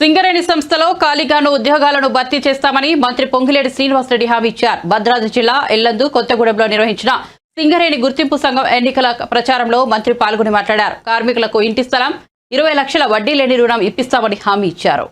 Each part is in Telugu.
సింగరేణి సంస్థలో ఖాళీగాను ఉద్యోగాలను భర్తీ చేస్తామని మంత్రి పొంగిలేటి శ్రీనివాసరెడ్డి హామీ ఇచ్చారు. భద్రాద్రి జిల్లా ఎల్లందు కొత్తగూడెంలో నిర్వహించిన సింగరేణి గుర్తింపు సంఘం ఎన్నికల ప్రచారంలో మంత్రి పాల్గొని మాట్లాడారు. కార్మికులకు ఇంటి స్థలం ఇరవై లక్షల వడ్డీ లేని రుణం ఇప్పిస్తామని హామీ ఇచ్చారు.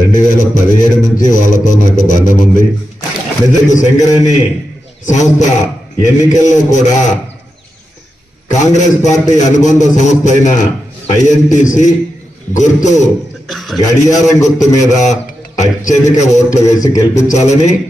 రెండు వేల పదిహేడు నుంచి వాళ్ళతో నాకు బంధం ఉంది. నిజంగా సింగరేణి సంస్థ ఎన్నికల్లో కూడా కాంగ్రెస్ పార్టీ అనుబంధ సంస్థ అయిన ఐఎన్టీసీ గుర్తు గడియారం గుర్తు మీద అత్యధిక ఓట్లు వేసి గెలిపించాలని.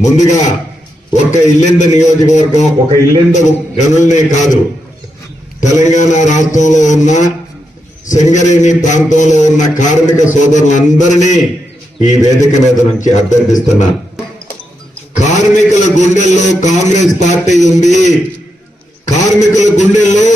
ముందుగా ఒక ఇల్లెంద నియోజకవర్గం ఒక ఇల్లెంద గనులనే కాదు. తెలంగాణ రాష్ట్రంలో ఉన్న సింగరేణి ప్రాంతంలో ఉన్న కార్మిక సోదరులందరినీ ఈ వేదిక మీద నుంచి అభ్యర్థిస్తున్నాను కార్మికుల గుండెల్లో కాంగ్రెస్ పార్టీ ఉంది. కార్మికుల గుండెల్లో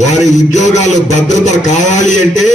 వారి ఉద్యోగాలు భద్రత కావాలి అంటే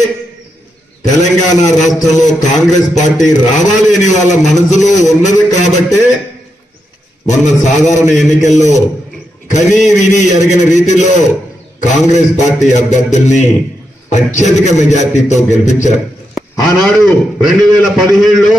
తెలంగాణ రాష్ట్రంలో కాంగ్రెస్ పార్టీ రావాలి అని వాళ్ళ మనసులో ఉన్నది కాబట్టే మొన్న సాధారణ ఎన్నికల్లో కనీ విని ఎరగిన రీతిలో కాంగ్రెస్ పార్టీ అభ్యర్థుల్ని అత్యధిక మెజార్టీతో గెలిపించారు. ఆనాడు రెండు వేల పదిహేడులో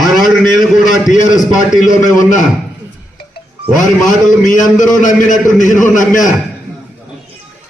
ఆనాడు నేను కూడా టిఆర్ఎస్ పార్టీలోనే ఉన్నా. వారి మాటలు మీ అందరూ నమ్మినట్టు నేను నమ్మా.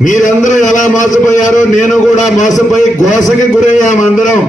మీరందరూ ఎలా మోసపోయారో నేను కూడా మోసపోయి గోసకి గురయ్యాం అందరం.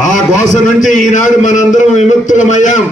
ఆ గోస నుంచి ఈనాడు మనందరం విముక్తులమయ్యాం.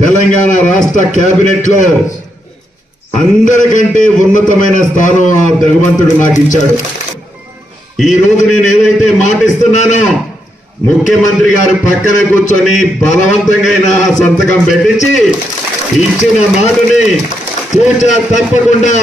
తెలంగాణ రాష్ట్ర కేబినెట్లో అందరికంటే ఉన్నతమైన స్థానం ఆ భగవంతుడు నాకు ఇచ్చాడు ఈ రోజు నేను ఏదైతే మాటిస్తున్నానో ముఖ్యమంత్రి గారు పక్కన కూర్చొని బలవంతంగా సంతకం పెట్టించి ఇచ్చిన మాటని పూజ తప్పకుండా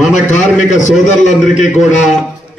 మన కార్మిక సోదరులందరికీ కూడా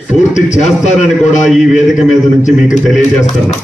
పూర్తి చేస్తానని కూడా ఈ వేదిక మీద నుంచి మీకు తెలియజేస్తున్నా.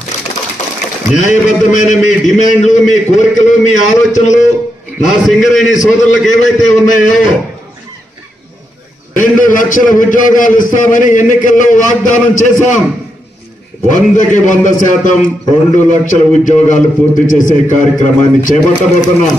న్యాయబద్ధమైన మీ డిమాండ్లు మీ కోరికలు మీ ఆలోచనలు నా సింగరేణి సోదరులకు ఏవైతే ఉన్నాయో రెండు లక్షల ఉద్యోగాలు ఇస్తామని ఎన్నికల్లో వాగ్దానం చేశాం. వందకి వంద శాతం రెండు లక్షల ఉద్యోగాలు పూర్తి చేసే కార్యక్రమాన్ని చేపట్టబోతున్నాం.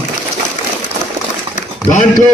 దాంట్లో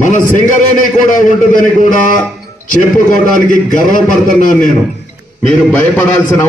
మన సింగరేణి కూడా ఉంటుందని కూడా చెప్పుకోవడానికి గర్వపడుతున్నాను నేను. మీరు భయపడాల్సిన